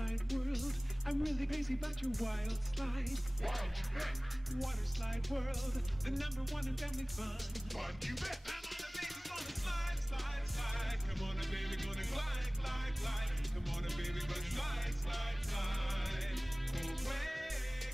slide world. I'm really crazy about your wild slide. Wild you bet. Water slide world, the number one in family fun. Fun you bet. I'm on a baby, gonna slide, slide, slide. Come on, a baby, gonna glide, glide, glide. Come on, a baby, gonna slide, slide, slide. Away,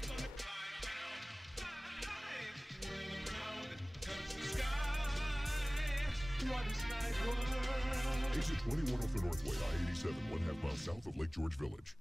gonna glide down, glide. Whirl around, touch the sky. Water slide world. Exit 21 off the Northway, I-87, one south of Lake George Village.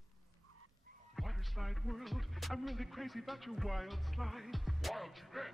Water slide world, I'm really crazy about your wild slide. Wild you bet.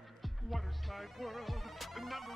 Water world, the number